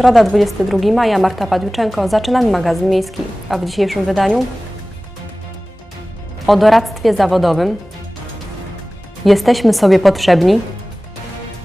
Środa, 22 maja, Marta Padjuczenko. Zaczynamy magazyn miejski. A w dzisiejszym wydaniu o doradztwie zawodowym. Jesteśmy sobie potrzebni.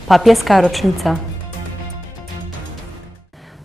Papieska rocznica.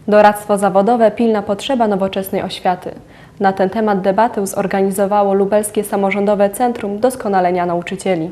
Doradztwo zawodowe pilna potrzeba nowoczesnej oświaty. Na ten temat debatę zorganizowało Lubelskie Samorządowe Centrum Doskonalenia Nauczycieli.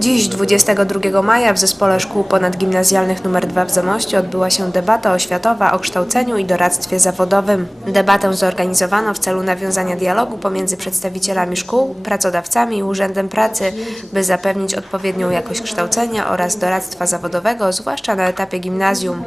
Dziś, 22 maja, w Zespole Szkół Ponadgimnazjalnych nr 2 w Zamościu odbyła się debata oświatowa o kształceniu i doradztwie zawodowym. Debatę zorganizowano w celu nawiązania dialogu pomiędzy przedstawicielami szkół, pracodawcami i Urzędem Pracy, by zapewnić odpowiednią jakość kształcenia oraz doradztwa zawodowego, zwłaszcza na etapie gimnazjum.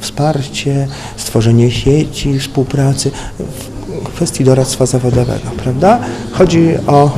wsparcie, stworzenie sieci współpracy w kwestii doradztwa zawodowego, prawda? Chodzi o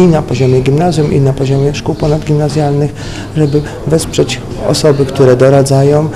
i na poziomie gimnazjum, i na poziomie szkół ponadgimnazjalnych, żeby wesprzeć osoby, które doradzają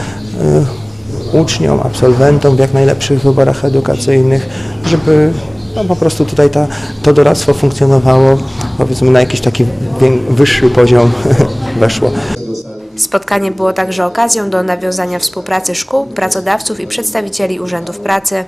y, uczniom, absolwentom w jak najlepszych wyborach edukacyjnych, żeby no, po prostu tutaj ta, to doradztwo funkcjonowało powiedzmy na jakiś taki wyższy poziom weszło. Spotkanie było także okazją do nawiązania współpracy szkół, pracodawców i przedstawicieli urzędów pracy.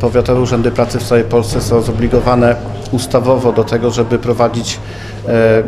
Powiatowe urzędy pracy w całej Polsce są zobligowane ustawowo do tego, żeby prowadzić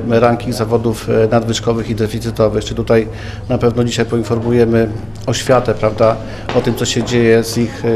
ranking zawodów e, nadwyżkowych i deficytowych. Czy tutaj na pewno dzisiaj poinformujemy oświatę, prawda, o tym, co się dzieje z ich e,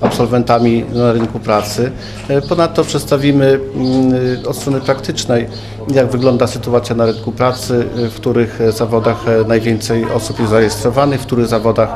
absolwentami na rynku pracy. E, Ponadto przedstawimy mm, od strony praktycznej, jak wygląda sytuacja na rynku pracy, e, w których e, zawodach e, najwięcej osób jest zarejestrowanych, w których zawodach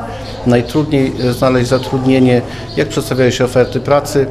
najtrudniej e, znaleźć zatrudnienie, jak przedstawiają się oferty pracy.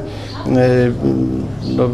E, No, e,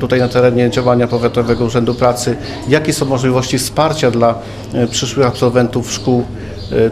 tutaj na terenie działania Powiatowego Urzędu Pracy, jakie są możliwości wsparcia dla e, przyszłych absolwentów szkół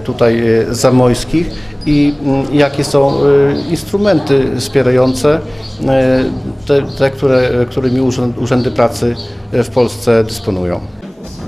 tutaj zamojskich i mm, jakie są instrumenty wspierające te, te które, którymi urzędy pracy w Polsce dysponują.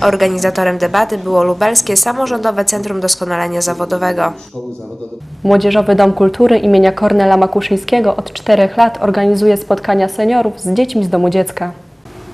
Organizatorem debaty było Lubelskie Samorządowe Centrum Doskonalenia Zawodowego. Młodzieżowy Dom Kultury imienia Kornela Makuszyńskiego od czterech lat organizuje spotkania seniorów z dziećmi z domu dziecka.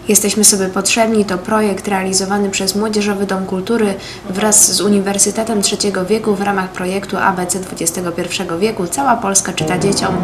Jesteśmy sobie potrzebni to projekt realizowany przez Młodzieżowy Dom Kultury wraz z Uniwersytetem Trzeciego Wieku w ramach projektu ABC XXI wieku Cała Polska czyta dzieciom.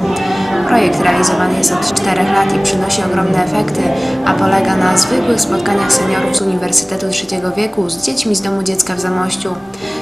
Projekt realizowany jest od 4 lat i przynosi ogromne efekty, a polega na zwykłych spotkaniach seniorów z Uniwersytetu Trzeciego Wieku z dziećmi z domu dziecka w Zamościu.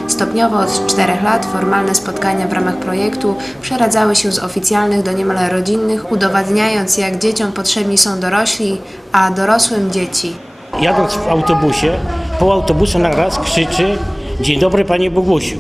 Stopniowo od 4 lat formalne spotkania w ramach projektu przeradzały się z oficjalnych do niemal rodzinnych, udowadniając jak dzieciom potrzebni są dorośli, a dorosłym dzieci. Jadąc w autobusie, pół autobusu na raz krzyczy Dzień dobry Panie Bogusiu.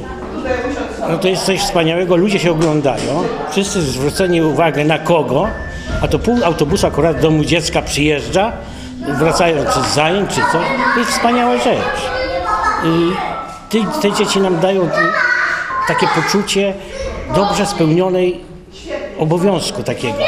No to jest coś wspaniałego, ludzie się oglądają, wszyscy zwróceni uwagę na kogo, a to pół autobusu akurat do domu dziecka przyjeżdża, wracając z zajęć czy coś. To jest wspaniała rzecz. I te, te dzieci nam dają takie poczucie dobrze spełnionej obowiązku takiego.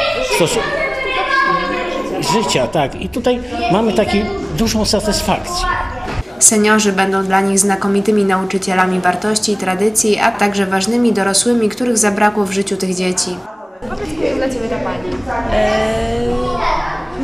Życia, tak. I tutaj mamy taką dużą satysfakcję. Seniorzy będą dla nich znakomitymi nauczycielami wartości i tradycji, a także ważnymi dorosłymi, których zabrakło w życiu tych dzieci.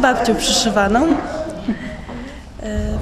babcią przyszywaną. E,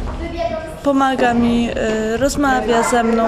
Pomaga mi, e, rozmawia ze mną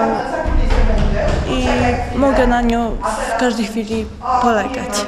i mogę na nią w każdej chwili polegać.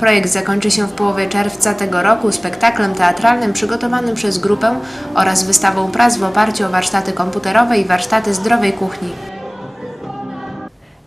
Projekt zakończy się w połowie czerwca tego roku spektaklem teatralnym przygotowanym przez grupę oraz wystawą prac w oparciu o warsztaty komputerowe i warsztaty zdrowej kuchni.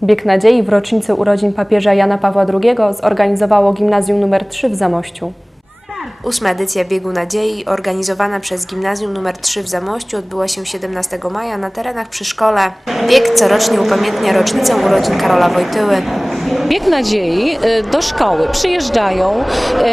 Bieg Nadziei w rocznicę urodzin papieża Jana Pawła II zorganizowało Gimnazjum nr 3 w Zamościu. Ósma edycja Biegu Nadziei, organizowana przez Gimnazjum nr 3 w Zamościu, odbyła się 17 maja na terenach przy szkole. Bieg corocznie upamiętnia rocznicę urodzin Karola Wojtyły. Bieg Nadziei y, do szkoły przyjeżdżają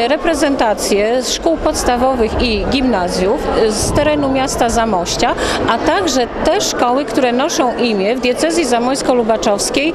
y, reprezentacje z szkół podstawowych i gimnazjów y, z terenu miasta Zamościa, a także te szkoły, które noszą imię w diecezji zamojsko-lubaczowskiej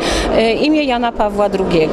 imię Jana Pawła II.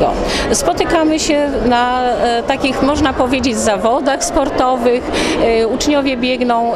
Spotykamy się na takich, można powiedzieć, zawodach sportowych. Uczniowie biegną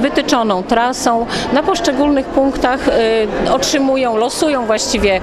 wytyczoną trasą. Na poszczególnych punktach otrzymują, losują właściwie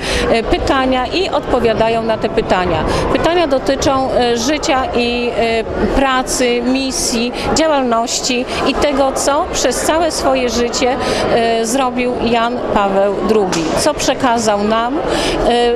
pytania i odpowiadają odpowiadają na te pytania. Pytania dotyczą e, życia i e, pracy, misji, działalności i tego, co przez całe swoje życie e, zrobił Jan Paweł II, co przekazał nam.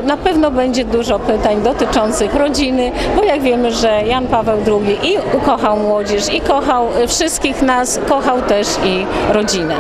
Na pewno będzie dużo pytań dotyczących rodziny, bo jak wiemy, że Jan Paweł II i ukochał młodzież, i kochał wszystkich nas, kochał też i rodzinę.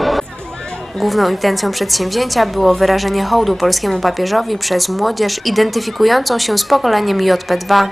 Główną intencją przedsięwzięcia było wyrażenie hołdu polskiemu papieżowi przez młodzież identyfikującą się z pokoleniem JP2.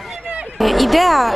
Idea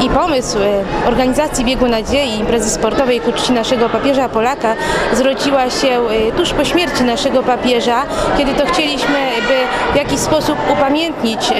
i pomysł organizacji Biegu Nadziei, imprezy sportowej ku czci naszego papieża Polaka zrodziła się y, tuż po śmierci naszego papieża, kiedy to chcieliśmy, by w jakiś sposób upamiętnić y,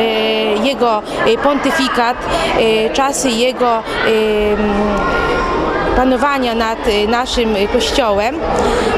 jego y, pontyfikat, czasy jego panowania nad y, naszym kościołem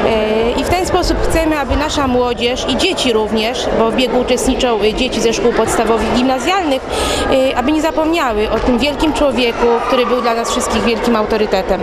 Y, i w ten sposób chcemy, aby nasza młodzież i dzieci również, bo w biegu uczestniczą y, dzieci ze szkół podstawowych i gimnazjalnych, y, aby nie zapomniały o tym wielkim człowieku, który był dla nas wszystkich wielkim autorytetem.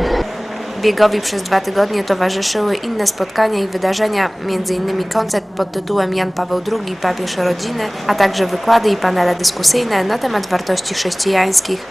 Biegowi przez dwa tygodnie towarzyszyły inne spotkania i wydarzenia, m.in. koncert pod tytułem Jan Paweł II, papież rodziny, a także wykłady i panele dyskusyjne na temat wartości chrześcijańskich.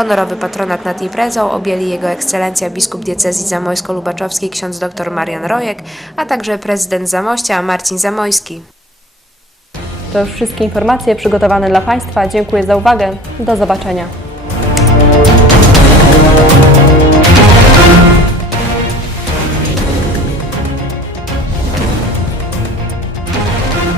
Honorowy patronat nad imprezą objęli jego ekscelencja biskup diecezji zamojsko-lubaczowskiej ksiądz dr Marian Rojek, a także prezydent Zamościa Marcin Zamojski. To już wszystkie informacje przygotowane dla Państwa. Dziękuję za uwagę. Do zobaczenia.